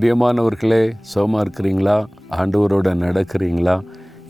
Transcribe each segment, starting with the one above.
பிரியமானவர்களே சோமா இருக்கிறீங்களா? ஆண்டவரோட நடக்கிறீங்களா?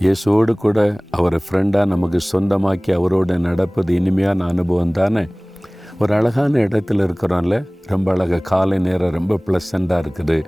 இயேசுவோடு கூட அவரை ஃப்ரெண்டாக நமக்கு சொந்தமாக்கி அவரோட நடப்பது இனிமையான அனுபவம் தானே? ஒரு அழகான இடத்துல இருக்கிறோம்ல ரொம்ப அழகாக காலை நேரம் ரொம்ப ப்ளசண்ட்டாக இருக்குது.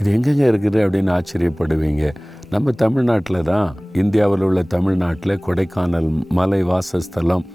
இது எங்கெங்கே இருக்குது அப்படின்னு ஆச்சரியப்படுவீங்க. நம்ம தமிழ்நாட்டில் தான் இந்தியாவில் உள்ள தமிழ்நாட்டில் கொடைக்கானல் மலை வாசஸ்தலம்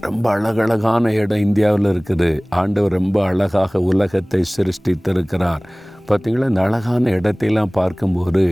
ரொம்ப அழகழகான இடம் இந்தியாவில் இருக்குது. ஆண்டவர் ரொம்ப அழகாக உலகத்தை சிருஷ்டித்திருக்கிறார். பார்த்தீங்களா? இந்த அழகான இடத்தையெல்லாம் பார்க்கும்போது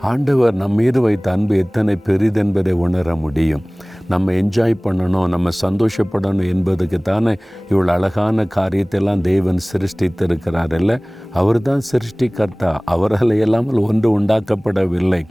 ஆண்டவர் நம்ம மீது வைத்த அன்பு எத்தனை பெரிதென்பதை உணர முடியும். நம்ம என்ஜாய் பண்ணணும் நம்ம சந்தோஷப்படணும் என்பதுக்கு தானே இவ்வளோ அழகான காரியத்தெல்லாம் தேவன் சிருஷ்டித்திருக்கிறார் இல்லை? அவர் தான் சிருஷ்டிகர்த்தா. அவரால் இல்லாமல் ஒன்று உண்டாக்கப்படவில்லை.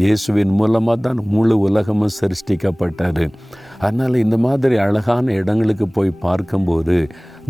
இயேசுவின் மூலமாக தான் முழு உலகமும் சிருஷ்டிக்கப்பட்டார் அதனால் இந்த மாதிரி அழகான இடங்களுக்கு போய் பார்க்கும்போது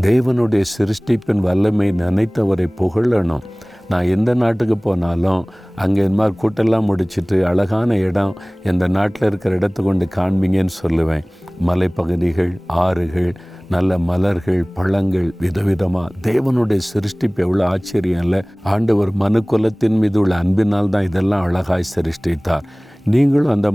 தேவனுடைய சிருஷ்டிப்பின் வல்லமை நினைத்தவரை புகழணும். நான் எந்த நாட்டுக்கு போனாலும் அங்கே இந்த மாதிரி கூட்டெல்லாம் முடிச்சுட்டு அழகான இடம் எந்த நாட்டில் இருக்கிற இடத்தை கொண்டு காண்பீங்கன்னு சொல்லுவேன். மலைப்பகுதிகள் ஆறுகள் நல்ல மலர்கள் பழங்கள் விதவிதமாக தேவனுடைய சிருஷ்டிப்பு எவ்வளோ ஆச்சரியம் இல்லை. ஆண்டவர் மனு குலத்தின் மீது உள்ள அன்பினால் தான் இதெல்லாம் அழகாய் சிருஷ்டித்தார். நீங்களும் அந்த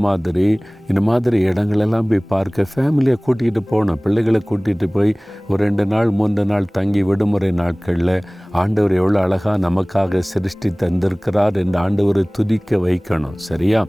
மாதிரி இந்த மாதிரி இடங்களெல்லாம் போய் பார்க்க ஃபேமிலியை கூட்டிகிட்டு போகணும் பிள்ளைகளை கூட்டிகிட்டு போய் ஒரு ரெண்டு நாள் மூன்று நாள் தங்கி விடுமுறை நாட்களில் ஆண்டவர் எவ்வளோ அழகாக நமக்காக சிருஷ்டி தந்திருக்கிறார் என்று ஆண்டவரை துதிக்க வைக்கணும். சரியா?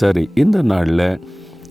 சரி இந்த நாளில்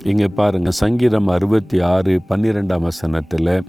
இங்கே பாருங்கள் சங்கீதம் அறுபத்தி ஆறு பன்னிரெண்டாம் வசனத்தில்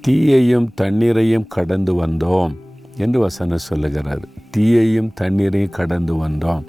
தீயையும் தண்ணீரையும் கடந்து வந்தோம் என்று வசனம் சொல்லுகிறார். தீயையும் தண்ணீரையும் கடந்து வந்தோம்.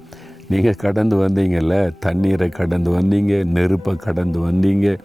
நீங்கள் கடந்து வந்தீங்கல்ல தண்ணீரை கடந்து வந்தீங்க நெருப்பை கடந்து வந்தீங்க.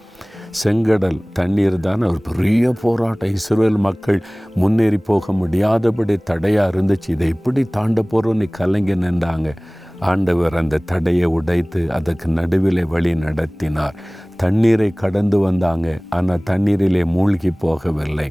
செங்கடல் தண்ணீர் தான் ஒரு பெரிய போராட்டம். இஸ்ரேல் மக்கள் முன்னேறி போக முடியாதபடி தடையாக இருந்துச்சு. இதை எப்படி தாண்ட போகிறோன்னு கலைஞர் நின்றாங்க. ஆண்டவர் அந்த தடையை உடைத்து அதற்கு நடுவிலே வழி நடத்தினார். தண்ணீரை கடந்து வந்தாங்க ஆனால் தண்ணீரிலே மூழ்கி போகவில்லை.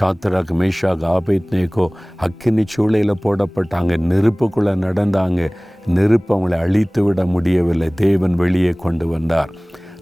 சாத்ராக் மேஷாக் ஆபேத் நேகோ அக்கினி சூளையில் போடப்பட்டாங்க நெருப்புக்குள்ளே நடந்தாங்க. நெருப்பு அவங்களை அழித்து விட முடியவில்லை தேவன் வெளியே கொண்டு வந்தார்.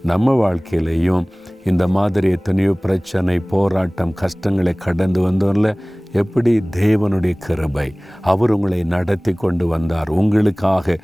நம்ம வாழ்க்கையிலையும் இந்த மாதிரி எத்தனையோ பிரச்சனை போராட்டம் கஷ்டங்களை கடந்து வந்தோம்ல எப்படி தேவனுடைய கிருபை அவர் உங்களை நடத்தி கொண்டு வந்தார் உங்களுக்காக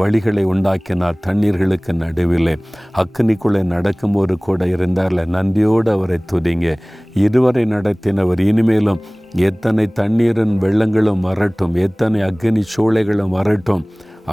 வழிகளை உண்டாக்கினார் தண்ணீர்களுக்கு நடுவில். அக்னிக்குள்ளே நடக்கும்போது கூட இருந்தார்ல நன்றியோடு அவரை துதிங்க. இருவரை நடத்தினவர் இனிமேலும் எத்தனை தண்ணீரின் வெள்ளங்களும் வரட்டும் எத்தனை அக்னி சூளைகளும் வரட்டும்.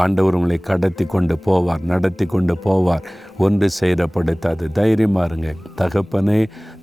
ஆண்டவர் உங்களை கடத்தி கொண்டு போவார் நடத்தி கொண்டு போவார். ஒன்று சேரப்படுத்தாது தைரியமாக இருங்க. தகப்பனே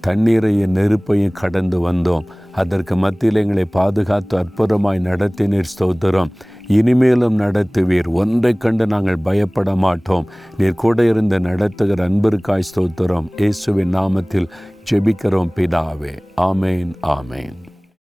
தண்ணீரையும் நெருப்பையும் கடந்து வந்தோம். அதற்கு மத்தியில் எங்களை பாதுகாத்து அற்புதமாய் நடத்தினீர் ஸ்தோத்திரம். இனிமேலும் நடத்துவீர். ஒன்றை கண்டு நாங்கள் பயப்பட மாட்டோம். நீர் கூட இருந்து நடத்துகிற அன்பிற்காய் ஸ்தோத்திரம். இயேசுவின் நாமத்தில் ஜெபிக்கிறோம் பிதாவே. ஆமேன் ஆமேன்.